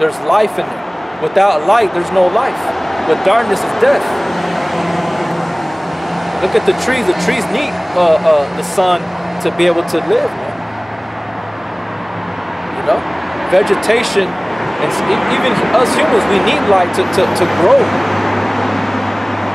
There's life in it. Without light, there's no life. With darkness is death. Look at the trees. The trees need uh, uh, the sun to be able to live, man. You know, vegetation, and even us humans, we need light to, to, to grow,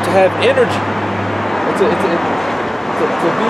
to have energy. It's a, it's a, to, to be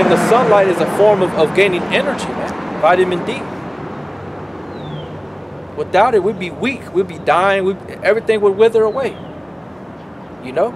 in the sunlight is a form of, of gaining energy, man. Vitamin D. Without it, we'd be weak. We'd be dying. We'd, everything would wither away. You know?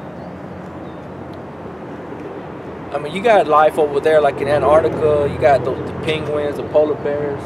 I mean, you got life over there, like in Antarctica. You got the, the penguins, the polar bears.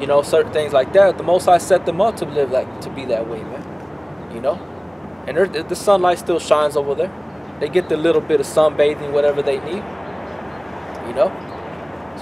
You know, certain things like that. The Most High set them up to live like to be that way, man. You know, and the sunlight still shines over there. They get the little bit of sunbathing, whatever they need. You know,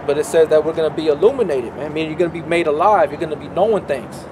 but it says that we're gonna be illuminated, man. I mean, you're gonna be made alive. You're gonna be knowing things.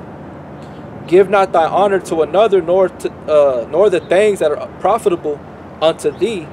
Give not thy honor to another, nor to, uh, nor the things that are profitable unto thee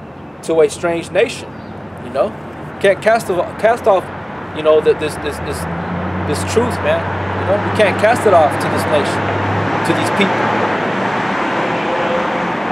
to a strange nation. You know, can't cast off, cast off, you know, that this this this this truth, man. You know, we can't cast it off to this nation, to these people.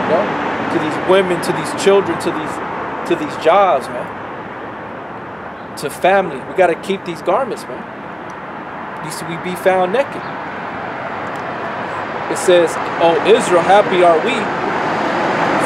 You know, to these women, to these children, to these to these jobs, man. To family, we got to keep these garments, man. Lest we be found naked. It says, "Oh Israel, happy are we,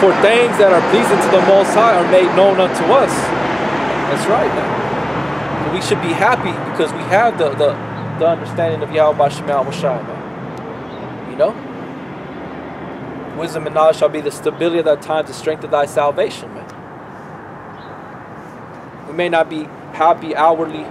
for things that are pleasing to the Most High are made known unto us." That's right, man. We should be happy because we have the the, the understanding of Yahweh Mashai, man. You know? Wisdom and knowledge shall be the stability of thy times, the strength of thy salvation, man. We may not be happy outwardly,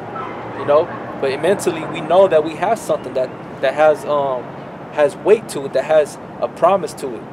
you know, but mentally we know that we have something that that has um has weight to it, that has a promise to it.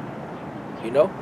You know?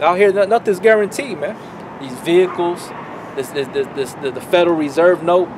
Out here nothing's guaranteed, man. These vehicles, this, this, this, this the, the Federal Reserve note,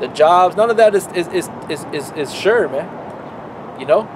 the jobs, none of that is is, is, is, is, is sure, man. You know?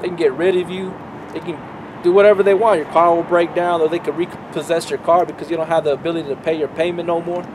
They can get rid of you. They can do whatever they want. Your car will break down or they can repossess your car because you don't have the ability to pay your payment no more.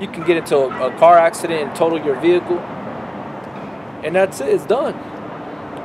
You can get into a, a car accident and total your vehicle. And that's it. It's done.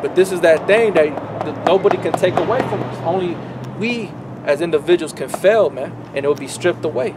But this is that thing that, that nobody can take away from us. Only we as individuals can fail, man. And it will be stripped away.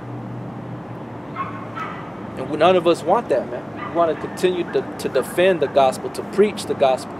And none of us want that, man. We want to continue to, to defend the gospel, to preach the gospel.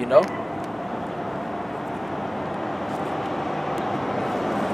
You know?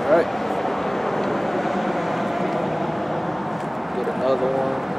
All right. Get another one.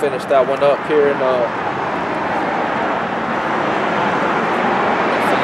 Finish that one up here in uh,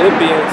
Philippians.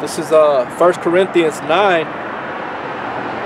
This is uh 1 Corinthians 9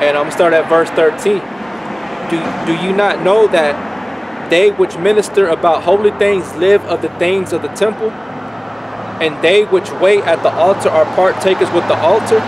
and I'm gonna start at verse 13. Do, do you not know that they which minister about holy things live of the things of the temple? And they which wait at the altar are partakers with the altar?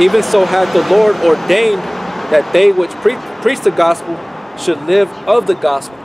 Even so hath the Lord ordained that they which pre preach the gospel should live of the gospel.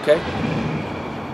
Okay?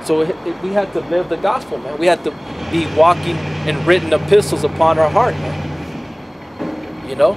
So it, it, we have to live the gospel, man. We have to be walking and written epistles upon our heart, man. You know?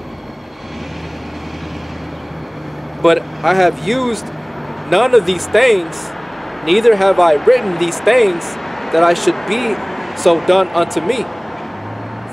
But I have used none of these things, neither have I written these things that I should be so done unto me.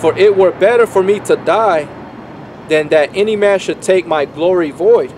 For it were better for me to die than that any man should take my glory void.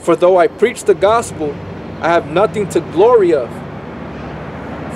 For though I preach the gospel, I have nothing to glory of.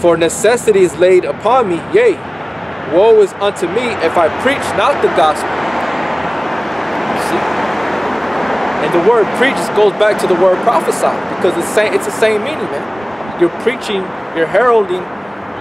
For necessity is laid upon me, yea, woe is unto me if I preach not the gospel. And the word preach goes back to the word prophesy because it's, same, it's the same meaning, man. You're preaching, you're heralding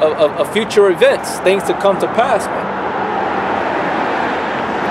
of, of, of future events, things to come to pass, man.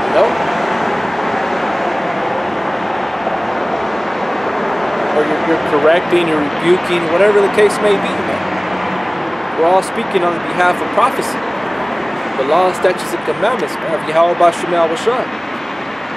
You know? Or you're, you're correcting, you're rebuking, whatever the case may be, man. We're all speaking on behalf of prophecy. The law, statutes, and commandments, man. Of Yahweh Bashemal Bashar.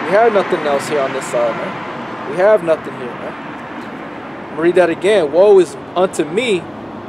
We have nothing else here on this side, man. We have nothing here, man. I'm gonna read that again. Woe is unto me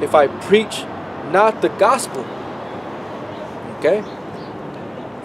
if I preach not the gospel. Okay?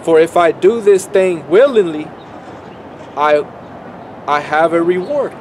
For if I do this thing willingly, I I have a reward.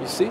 You see?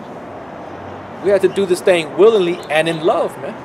We have to do this thing willingly and in love, man.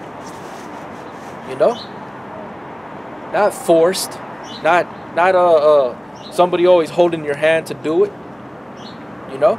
You know? Not forced. Not not uh, uh somebody always holding your hand to do it. You know?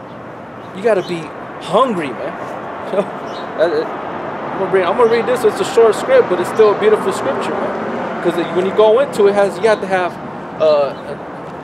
You gotta be hungry, man. I'm gonna read, I'm gonna read this. It's a short script, but it's still a beautiful scripture, man. Because when you go into it, has you have to have uh, an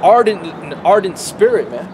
ardent, an ardent spirit, man.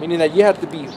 Meaning that you have to be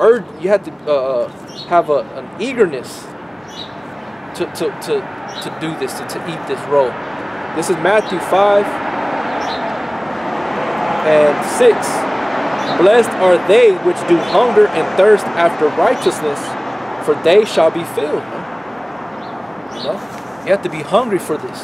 urged. You had to uh, uh, have a, an eagerness to to to to do this, to, to eat this roll. This is Matthew five and six. Blessed are they which do hunger and thirst after righteousness for they shall be filled. You know, you have to be hungry for this.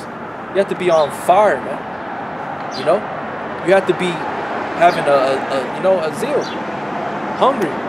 You have to be on fire, man. You know, you have to be having a, a, a you know a zeal, hungry.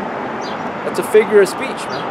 That's a figure of speech, man.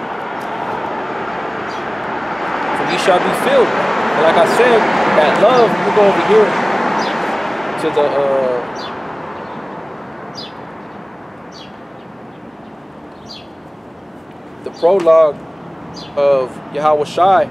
For ye shall be filled. And like I said, that love. We go over here to the. Uh, prologue of Yahweh Shai,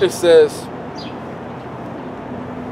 it says,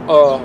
uh,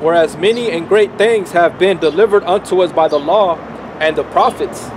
Whereas many and great things have been delivered unto us by the law and the prophets,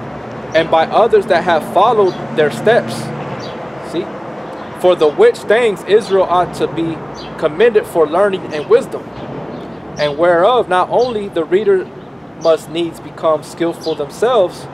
and by others that have followed their steps. See? For the which things Israel ought to be commended for learning and wisdom, and whereof not only the reader must needs become skillful themselves,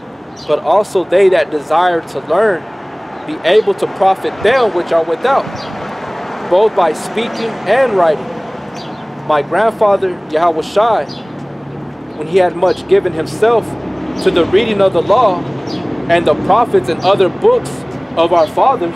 but also they that desire to learn be able to profit them which are without, both by speaking and writing. My grandfather Yahweh Shai, when he had much given himself to the reading of the law and the prophets and other books of our fathers,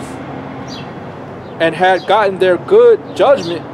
and had gotten their good judgment,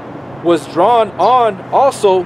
was drawn on also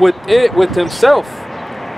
with it with himself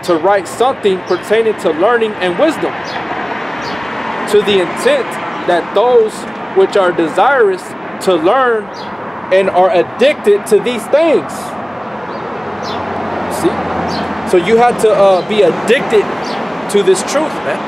to write something pertaining to learning and wisdom, to the intent that those which are desirous to learn and are addicted to these things. See? So you have to uh, be addicted to this truth, man.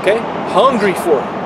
Okay? Hungry for it.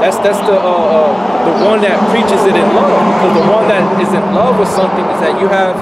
That's that's the uh, uh, the one that preaches it in love. Because the one that is in love with something is that you have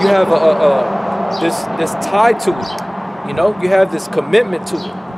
you have a, a, a this this tie to it. You know, you have this commitment to it.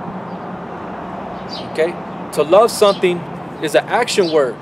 Okay, to love something is an action word.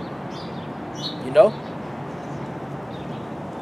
You know,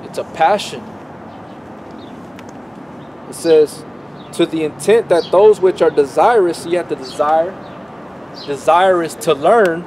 it's a passion. It says, to the intent that those which are desirous, you have to desire, desirous to learn,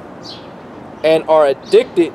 and are addicted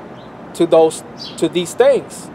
to those to these things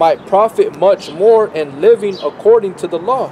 might profit much more in living according to the law.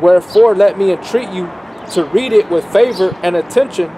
Wherefore, let me entreat you to read it with favor and attention,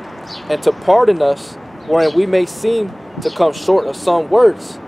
and to pardon us, wherein we may seem to come short of some words.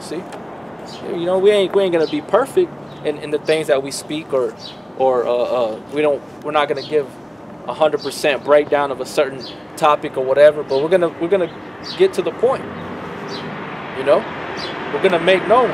See, you know, we ain't we ain't gonna be perfect in, in the things that we speak, or or uh, uh, we don't we're not gonna give a hundred percent breakdown of a certain topic or whatever. But we're gonna we're gonna get to the point. You know. We're going to make known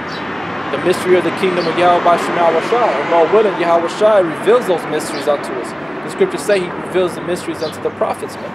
the mystery of the kingdom of Yahweh by Shemah And Lord willing, Yahweh Shai reveals those mysteries unto us. The scriptures say he reveals the mysteries unto the prophets, man.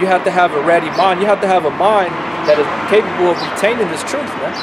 You have to have a ready mind. You have to have a mind that is capable of retaining this truth, man.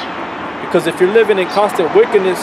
Because if you're living in constant wickedness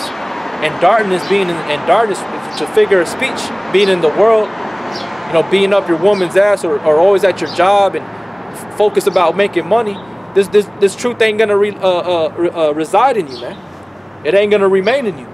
and darkness, being in and darkness, to figure of speech, being in the world, you know, being up your woman's ass or, or always at your job and focus about making money, this this this truth ain't gonna re, uh, uh, uh, reside in you, man. It ain't gonna remain in you.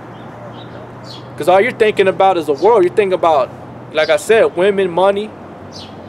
Cause all you're thinking about is the world. You're thinking about, like I said, women, money.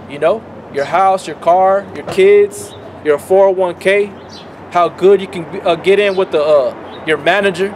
You know, your house, your car, your kids, your 401k, how good you can uh, get in with the uh, your manager.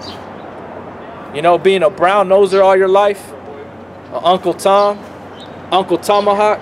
You know, being a brown noser all your life, Uncle Tom, Uncle Tomahawk.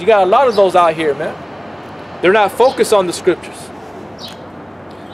You got a lot of those out here, man. They're not focused on the scriptures.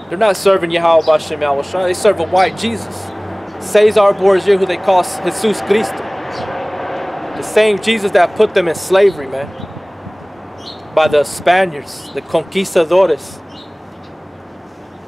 They're not serving Yahweh Bashem Yahweh They serve a white Jesus. Cesare Borgia, who they call Jesus Cristo. The same Jesus that put them in slavery, man. By the Spaniards, the conquistadores.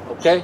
Okay?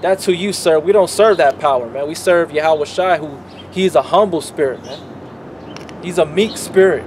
That's who you serve. We don't serve that power, man. We serve Yahweh Shai, who he's a humble spirit, man. He's a meek spirit.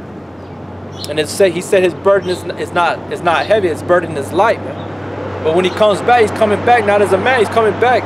And it say he said his burden is, is not is not heavy, his burden is light, man. But when he comes back, he's coming back not as a man, he's coming back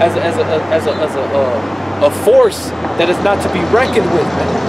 as a, as a, as a, as a, uh, a force that is not to be reckoned with, man.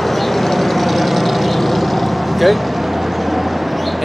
Okay?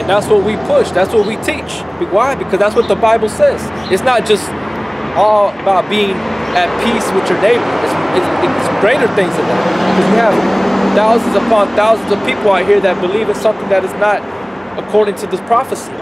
And that's what we push. That's what we teach. Why? Because that's what the Bible says. It's not just all about being at peace with your neighbor. It's, it's, it's greater things than that. Because we have thousands upon thousands of people out here that believe in something that is not according to this prophecy.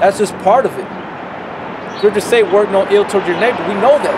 That's just part of it. You're just saying work no ill towards your neighbor. We know that.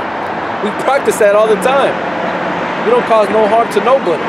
We practice that all the time. We don't cause no harm to nobody.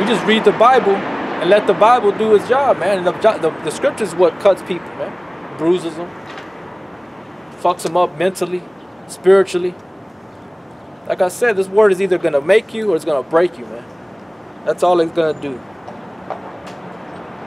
We just read the Bible and let the Bible do its job, man. And the, the, the scripture is what cuts people, man. Bruises them, fucks them up mentally, spiritually. Like I said, this word is either going to make you or it's going to break you, man. That's all it's going to do.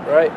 Right?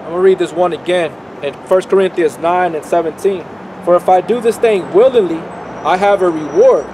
I'm going to read this one again in 1 Corinthians 9 and 17. For if I do this thing willingly, I have a reward.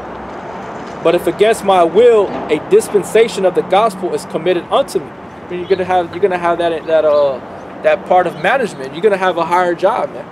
But if against my will a dispensation of the gospel is committed unto me, then you're gonna have you're gonna have that that uh that part of management. You're gonna have a higher job, man.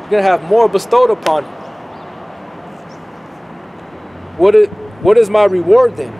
You're gonna have more bestowed upon you. What is what is my reward then?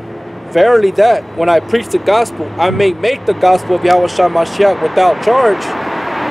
Verily that when I preach the gospel, I may make the gospel of Yahweh Mashiach without charge,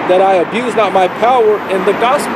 that I abuse not my power in the gospel.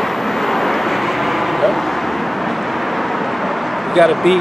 Okay? You gotta be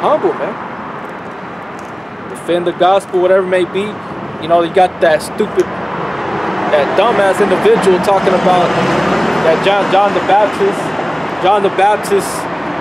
humble, man. Defend the gospel, whatever it may be. You know, you got that stupid, that dumbass individual talking about that John, John the Baptist, John the Baptist,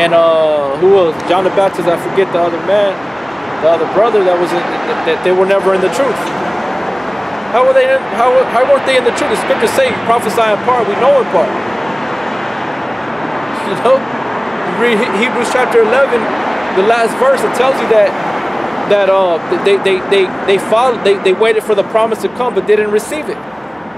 and uh, who was John the Baptist? I forget the other man, the other brother that was in, that they were never in the truth. How were they? In, how how weren't they in the truth? The scriptures say, "Prophesy in part, we know in part." You know, you read Hebrews chapter eleven the last verse it tells you that that uh they they they they followed they, they waited for the promise to come but they didn't receive it.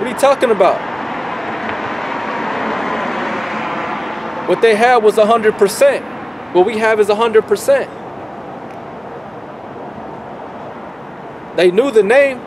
What are you talking about? What they had was a hundred percent. What we have is a hundred percent. They knew the name.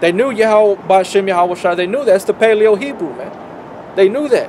They knew Yahweh Bashem Yahweh They knew that's the Paleo Hebrew, man. They knew that.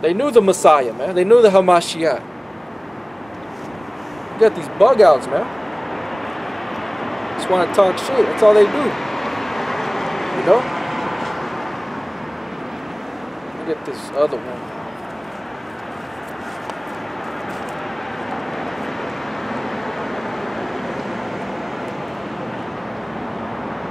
They knew the Messiah, man. They knew the Hamashiach. You got these bug outs, man. Just want to talk shit. That's all they do. You know? Look at this other one.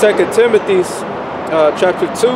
Second Timothy uh, chapter 2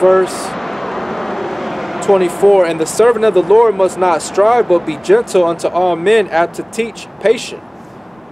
verse 24 and the servant of the Lord must not strive but be gentle unto all men apt to teach patient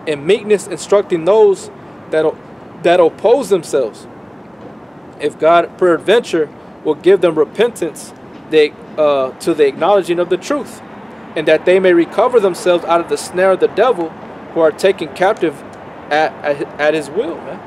in meekness instructing those that that oppose themselves. If God peradventure will give them repentance they, uh, to the acknowledging of the truth and that they may recover themselves out of the snare of the devil who are taken captive at, at, at his will, man.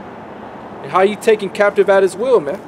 And how you taken captive at his will, man?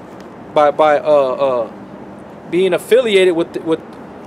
By by uh uh being affiliated with the, with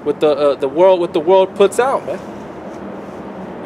with the uh, the world what the world puts out, man.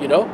You know,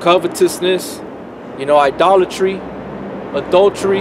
covetousness, you know, idolatry, adultery,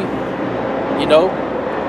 you know,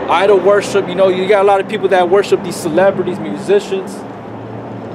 idol worship. You know, you got a lot of people that worship these celebrities, musicians.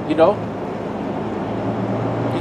You know,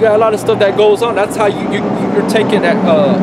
got a lot of stuff that goes on. That's how you, you you're taking that uh,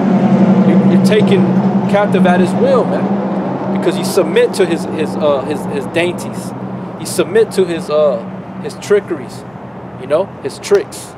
you, you're taking captive at his will, man, because you submit to his his uh, his his dainties. You submit to his uh his trickeries, you know, his tricks.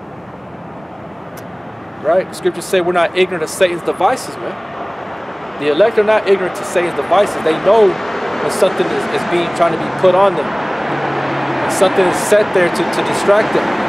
Right? Scriptures say we're not ignorant of Satan's devices, man. The elect are not ignorant to Satan's devices. They know when something is, is being trying to be put on them. When something is set there to, to distract them.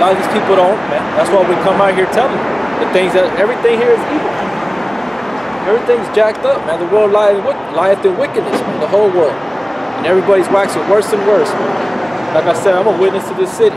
A lot of these people don't, man. That's why we come out here telling them the things that everything here is evil. Everything's jacked up, man. The world lieth in wickedness, man. The whole world. And everybody's waxing worse and worse, man. Like I said, I'm a witness to this city.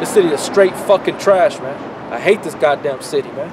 This city is straight fucking trash, man. I hate this goddamn city, man.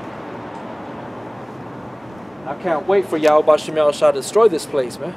I can't wait for Yahweh Shem Shah to destroy this place, man.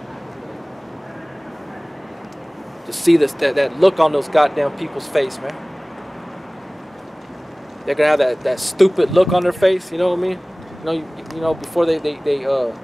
To see this that, that look on those goddamn people's face, man. They're gonna have that, that stupid look on their face, you know what I mean? You know, you, you know, before they, they, they uh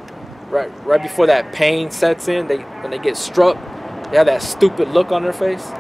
right right before that pain sets in, they when they get struck, they have that stupid look on their face. You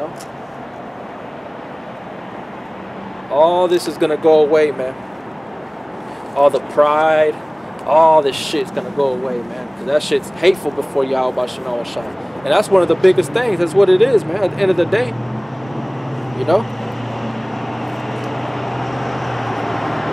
know? All this is gonna go away, man. All the pride, all this shit's gonna go away, man. Cause that shit's hateful before you all Yahweh Shema Shah. And that's one of the biggest things. That's what it is, man. At the end of the day. You know?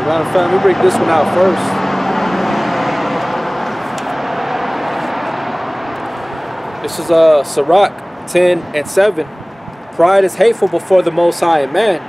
Matter of fact, let me break this one out first. This is uh, Sirach 10 and 7. Pride is hateful before the Most High and man,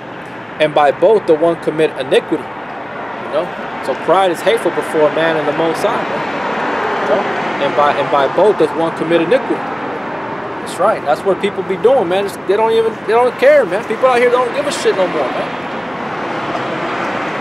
and by both the one commit iniquity. You know? So pride is hateful before man and the Most High. You know? And by and by both does one commit iniquity. Right. That's what people be doing, man. It's, they don't even they don't care, man. People out here don't give a shit no more, man.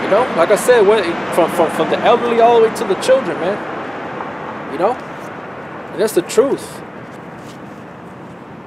You know, like I said, when, from, from, from the elderly all the way to the children, man. You know? And that's the truth.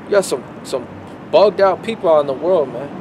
You got some, some bugged out people out in the world, man.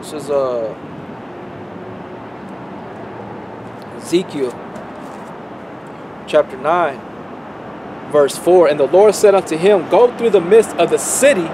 This is uh, Ezekiel chapter 9, verse 4. And the Lord said unto him, Go through the midst of the city,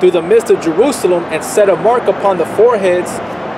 through the midst of Jerusalem, and set a mark upon the foreheads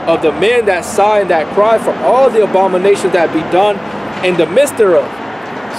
of the men that sigh and that cry for all the abominations that be done in the midst thereof.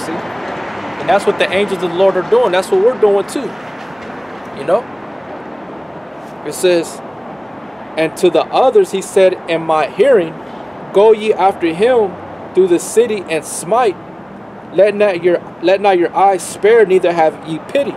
See? And that's what the angels of the Lord are doing. That's what we're doing too. You know? It says, And to the others he said in my hearing, Go ye after him through the city and smite. Let not your let not your eyes spare, neither have ye pity.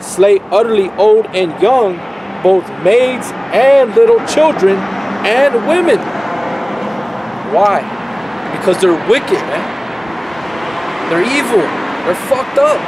Slay utterly old and young, both maids and little children, and women. Why? Because they're wicked, man. They're evil. They're fucked up.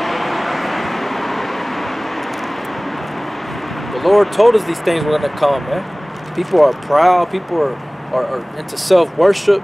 The Lord told us these things were to come, man. People are proud. People are, are, are into self-worship.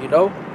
You know?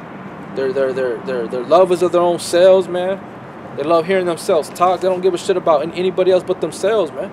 They're, they're, they're, they're, they're lovers of their own selves, man. They love hearing themselves talk. They don't give a shit about anybody else but themselves, man.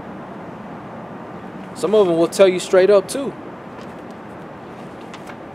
Some of them will tell you straight up, too.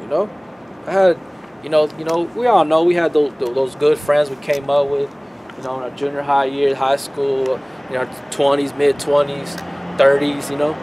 You know, I had, you know, you know, we all know we had those those good friends we came up with, you know, in our junior high years, high school, in our twenties, mid twenties, thirties, you know,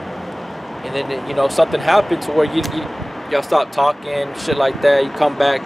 and then you know something happened to where you, you y'all stop talking, shit like that. You come back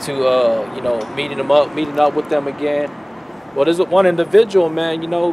to uh, you know meeting them up, meeting up with them again. Well, there's one individual, man. You know,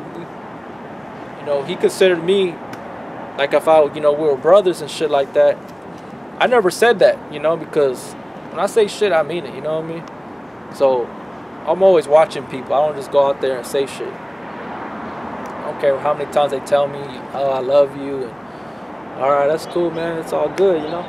you know, he considered me like if I, you know, we were brothers and shit like that. I never said that, you know, because when I say shit, I mean it, you know what I mean? So I'm always watching people. I don't just go out there and say shit. I don't care how many times they tell me, oh, I love you. And, all right, that's cool, man. It's all good, you know?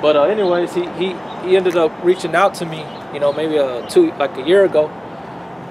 But uh, anyways, he, he, he ended up reaching out to me, you know, maybe a two, like a year ago.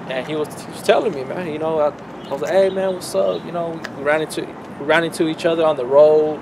And he was, he was telling me, man, you know, I, I was like, hey, man, what's up? You know, we ran into, we ran into each other on the road,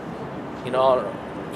you know,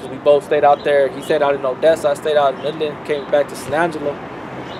we both stayed out there. He stayed out in Odessa. I stayed out in Midland. Came back to San Angelo.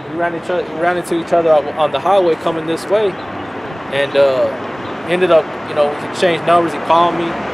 We ran, each other, we ran into each other on the highway coming this way, and uh, ended up, you know, we exchanged numbers. He called me.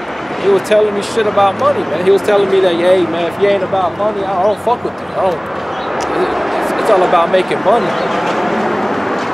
He was telling me shit about money, man. He was telling me that, hey, man, if you ain't about money, I don't fuck with you. I don't. It's, it's all about making money.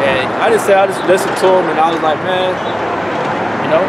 And I just said, I just listened to him, and I was like, man, you know,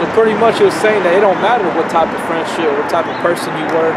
so pretty much he was saying that it don't matter what type of friendship, or what type of person you were,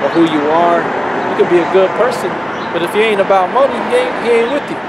or who you are. You could be a good person, but if you ain't about money, he ain't, he ain't with you.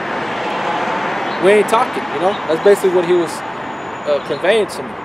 We ain't talking, you know? That's basically what he was uh, conveying to me.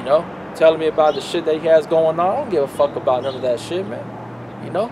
You know? Telling me about the shit that he has going on. I don't give a fuck about none of that shit, man. You know?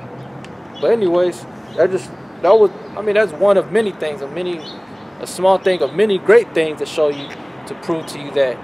But anyways, That just that was I mean that's one of many things, of many a small thing of many great things to show you to prove to you that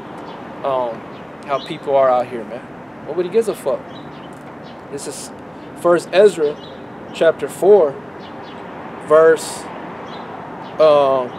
um, how people are out here, man. Nobody gives a fuck. This is First Ezra, chapter four, verse um,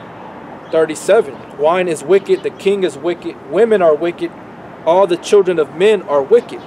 thirty-seven. Wine is wicked, the king is wicked, women are wicked, all the children of men are wicked,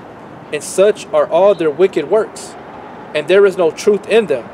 and such are all their wicked works, and there is no truth in them,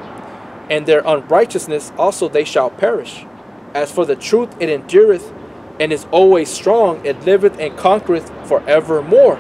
and their unrighteousness also they shall perish. As for the truth, it endureth and is always strong, it liveth and conquereth forevermore.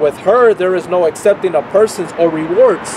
With her there is no accepting of persons or rewards,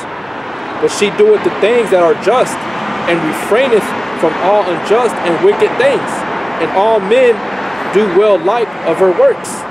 but she doeth the things that are just, and refraineth from all unjust and wicked things, and all men do well like of her works.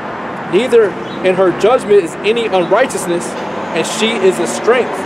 Neither in her judgment is any unrighteousness, and she is a strength.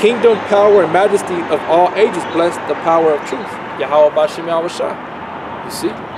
Kingdom, power, and majesty of all ages bless the power of truth. Yahweh Bashim Yahweh You see?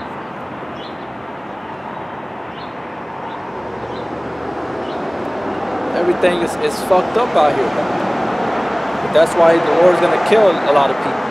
everything is, is fucked up out here, But that's why the Lord's gonna kill a lot of people.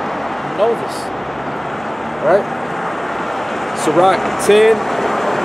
You know this. Right? Sirach 10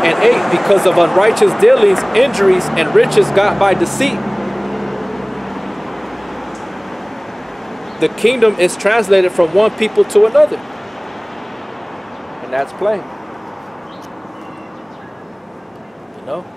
and 8, because of unrighteous dealings, injuries, and riches got by deceit. The kingdom is translated from one people to another. And that's plain. You know?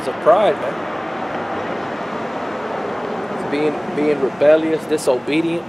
because of pride, man. It's being being rebellious, disobedient.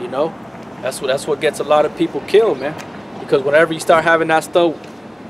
You know, that's what that's what gets a lot of people killed, man. Because whenever you start having that stuff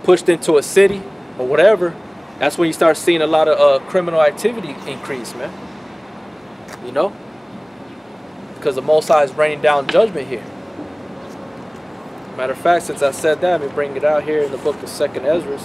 pushed into a city or whatever, that's when you start seeing a lot of uh, criminal activity increase, man. You know, because the Most High is raining down judgment here. Matter of fact, since I said that, let me bring it out here in the book of Second Ezra.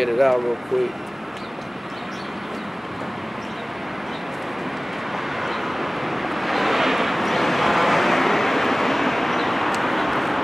Get it out real quick.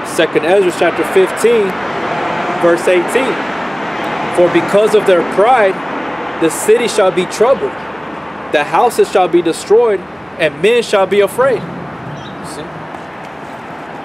Second Ezra chapter 15, verse 18. For because of their pride, the city shall be troubled, the houses shall be destroyed, and men shall be afraid. See?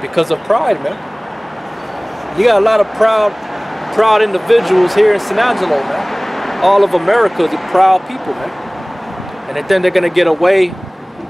Because of pride, man. You got a lot of proud proud individuals here in San Angelo, man. All of America, the proud people, man. And then they're gonna get away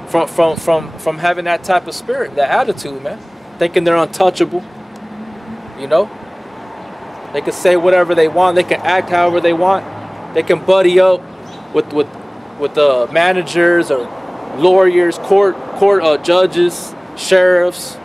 from from from from having that type of spirit, that attitude, man. Thinking they're untouchable. You know? They can say whatever they want, they can act however they want. They can buddy up with with with the uh, managers or lawyers, court court uh, judges, sheriffs,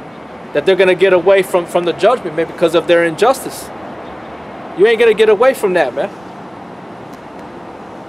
that they're gonna get away from from the judgment, man, because of their injustice. You ain't gonna get away from that, man.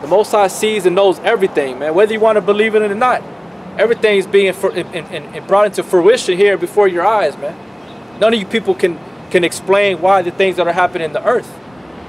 The Most High sees and knows everything, man. Whether you want to believe it or not, everything's being in, in, in brought into fruition here before your eyes, man. None of you people can can explain why the things that are happening in the earth.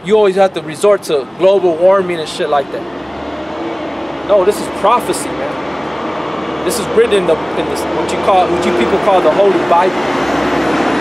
You always have to resort to global warming and shit like that. No, this is prophecy, man. This is written in the in this what you call what you people call the Holy Bible,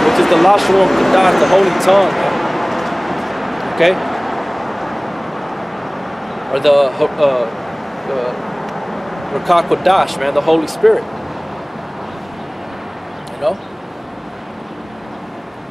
which is the Lashon Kodash, the Holy Tongue. Man okay? Or the uh, uh, man, the Holy Spirit. You know?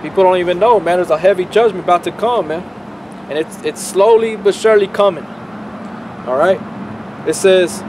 People don't even know, man. There's a heavy judgment about to come, man. And it's it's slowly but surely coming. All right? It says,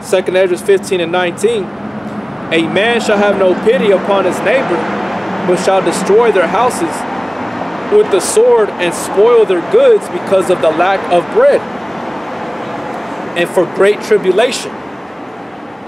2nd Ezra 15 and 19, A man shall have no pity upon his neighbor, but shall destroy their houses with the sword and spoil their goods because of the lack of bread and for great tribulation.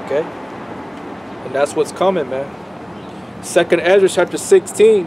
Okay? And that's what's coming, man. Second Ezra chapter 16,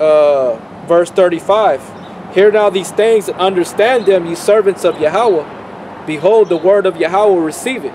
uh, verse 35. Hear now these things and understand them, ye servants of Yahweh. Behold, the word of Yahweh receive it.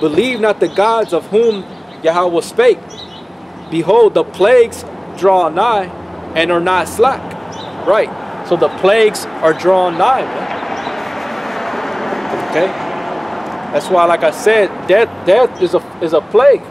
Believe not the gods of whom Yahweh spake. Behold, the plagues draw nigh, and are not slack. Right. So the plagues are drawn nigh, man. Okay? That's why, like I said, death, death is a is a plague.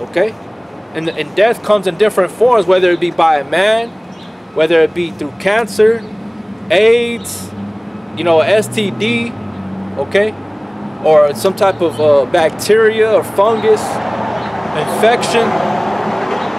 Okay? And, and death comes in different forms, whether it be by a man, whether it be through cancer, AIDS, you know, STD, okay? Or some type of uh, bacteria or fungus, infection,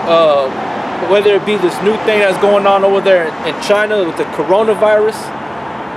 uh, whether it be this new thing that's going on over there in China with the coronavirus,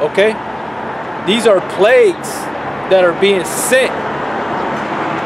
okay? These are plagues that are being sent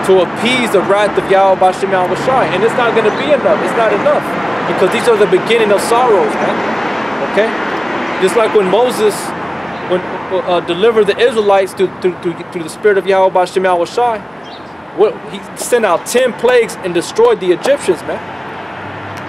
to appease the wrath of Yahweh Bashem Shai. And it's not going to be enough. It's not enough. Because these are the beginning of sorrows, man. Okay? Just like when Moses when, uh, delivered the Israelites through, the spirit of Yahweh Bashem what, he sent out 10 plagues and destroyed the Egyptians, man.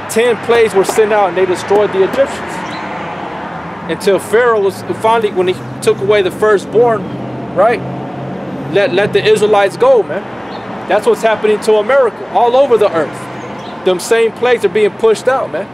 10 plagues were sent out and they destroyed the Egyptians. Until Pharaoh was finally, when he took away the firstborn, right? Let, let the Israelites go, man. That's what's happening to America all over the earth. Them same plagues are being pushed out, man.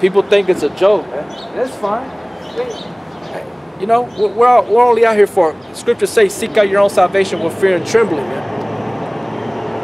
People think it's a joke, man. That's fine. You know, we're, we're only out here for, scriptures say, seek out your own salvation with fear and trembling, man.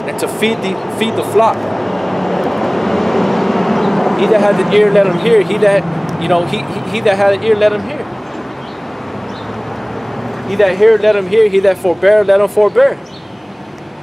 And to feed the, feed the flock. He that has an ear, let him hear. He that, you know, he, he, he that had an ear, let him hear. He that hear, let him hear. He that forbear, let him forbear.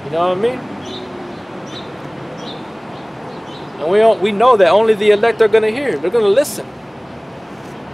You know what I mean? And we don't, we know that only the elect are going to hear. They're going to listen.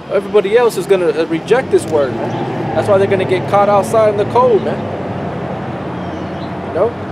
Everybody else is going to uh, reject this word. Man. That's why they're going to get caught outside in the cold, man. You know?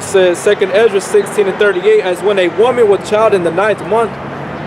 It says, 2nd Ezra 16 and 38, as when a woman with child in the ninth month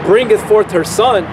bringeth forth her son,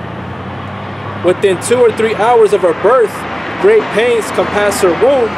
Within two or three hours of her birth, great pains compass her womb,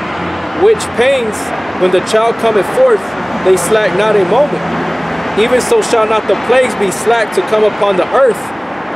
which pains, when the child cometh forth, they slack not a moment. Even so shall not the plagues be slack to come upon the earth,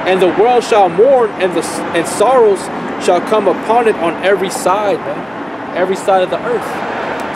and the world shall mourn, and the and sorrows shall come upon it on every side, man. Every side of the earth.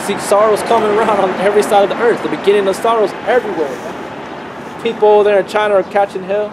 See, sorrows coming around on every side of the earth. The beginning of sorrows everywhere. People there in China are catching hell.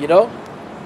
You know?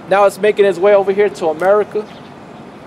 Now it's making its way over here to America.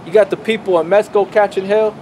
You got the people in Mexico catching hell.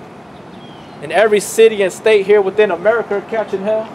And every city and state here within America are catching hell.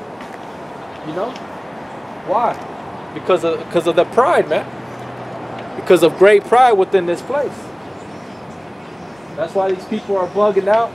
You know? Why? Because of because of the pride, man. Because of great pride within this place. That's why these people are bugging out.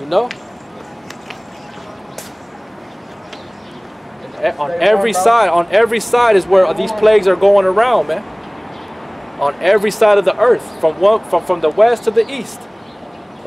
You know? on every side, on every side is where these plagues are going around, man. On every side of the earth, from one, from from the west to the east.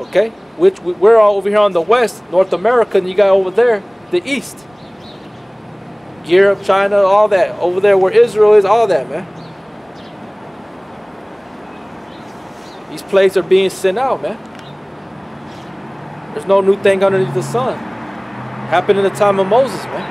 Okay, which we're all over here on the west, North America, and you got over there the east. Europe, China, all that over there where Israel is, all that, man. These plagues are being sent out, man. There's no new thing underneath the sun. Happened in the time of Moses, man.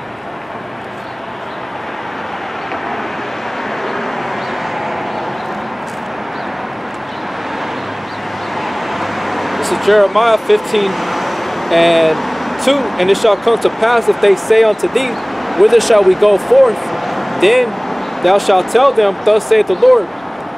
This is Jeremiah 15 and 2, and it shall come to pass if they say unto thee, Whither shall we go forth? Then thou shalt tell them, Thus saith the Lord,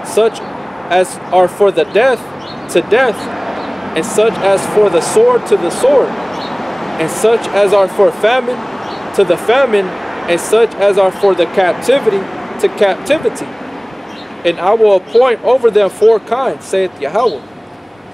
such as are for the death to death, and such as for the sword to the sword, and such as are for famine to the famine, and such as are for the captivity to captivity. And I will appoint over them four kinds, saith Yahweh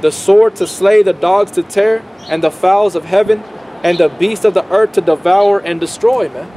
the sword to slay, the dogs to tear, and the fowls of heaven, and the beasts of the earth to devour and destroy, man.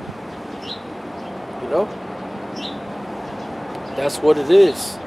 You know? That's what it is.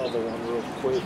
Other one real quick.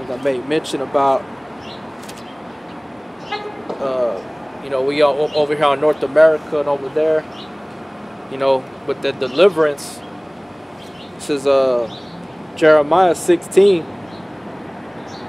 As I made mention about uh, you know, we all over here in North America and over there, you know, with the deliverance. This is uh, Jeremiah 16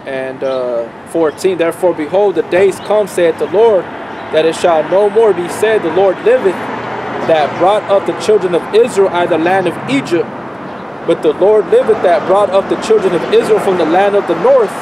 and uh, 14. Therefore, behold, the days come, saith the Lord, that it shall no more be said, the Lord liveth, that brought up the children of Israel out of the land of Egypt. But the Lord liveth that brought up the children of Israel from the land of the north,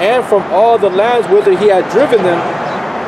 and from all the lands whither he had driven them,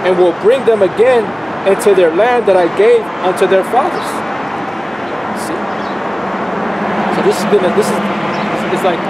and will bring them again into their land that I gave unto their fathers. See? So this is gonna this is it's like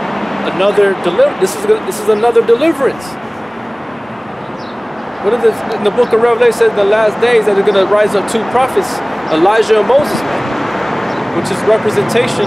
another deliver this is this is another deliverance. What is this in the book of Revelation says in the last days that are gonna rise up two prophets, Elijah and Moses, man. Which is representation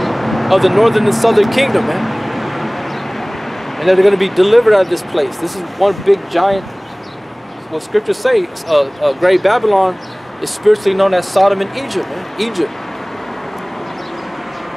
of the northern and southern kingdom, man. And they're gonna be delivered out of this place. This is one big giant what scriptures say, uh, uh, Great Babylon is spiritually known as Sodom and Egypt, man. Egypt.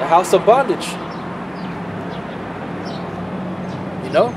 The house of bondage. You know?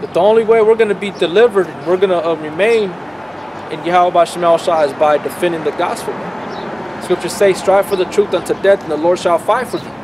But the only way we're going to be delivered and we're going to uh, remain in Yahawashi is by defending the gospel, man. Scriptures say, strive for the truth unto death and the Lord shall fight for thee.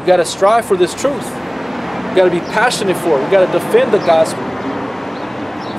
You got to strive for this truth. You got to be passionate for it. You got to defend the gospel.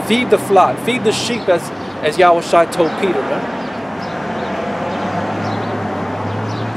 Feed the flock. Feed the sheep as, as Yahawashi told Peter, man.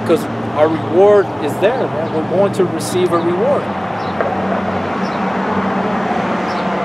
Because our reward is there, man. We're going to receive a reward.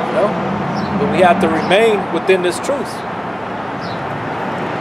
You know? But we have to remain within this truth.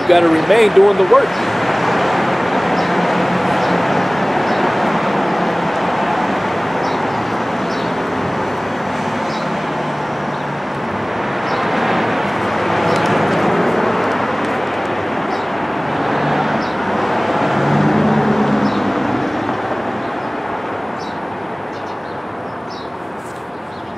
You got to remain doing the work.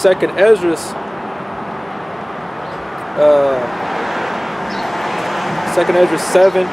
Second Esdras. Uh, Second Ezra seven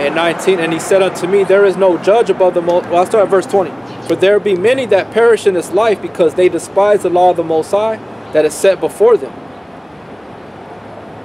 and nineteen, and he said unto me, There is no judge above the most. Well, I'll start at verse twenty. For there be many that perish in this life because they despise the law of the Most High that is set before them.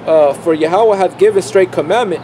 Uh, for Yahweh hath given straight commandment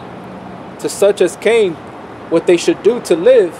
to such as came what they should do to live,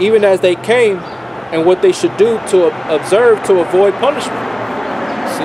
even as they came and what they should do to observe to avoid punishment. See?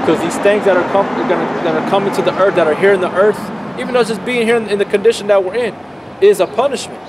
Because these things that are, come, are coming to the earth, that are here in the earth, even though just being here in the condition that we're in, is a punishment.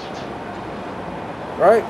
Right?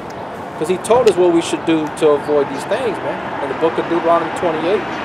Because he told us what we should do to avoid these things, man. In the book of Deuteronomy 28.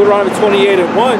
Deuteronomy 28 and 1.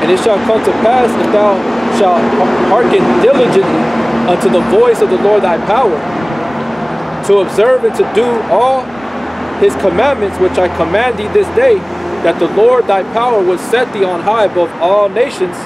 And it shall come to pass if thou shalt hearken diligently unto the voice of the Lord thy power, to observe and to do all his commandments which I command thee this day, that the Lord thy power will set thee on high above all nations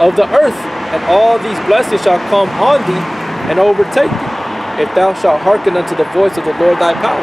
of the earth, and all these blessings shall come on thee and overtake thee, if thou shalt hearken unto the voice of the Lord thy power.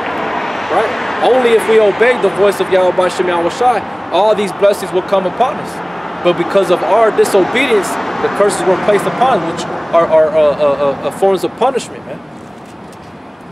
Right? Only if we obey the voice of Yahweh Shem Shai, all these blessings will come upon us. But because of our disobedience, the curses were placed upon which are, are uh, uh, uh, forms of punishment, man.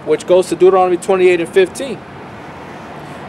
Which goes to Deuteronomy 28 and 15.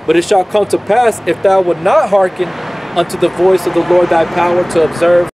But it shall come to pass if thou would not hearken unto the voice of the Lord thy power to observe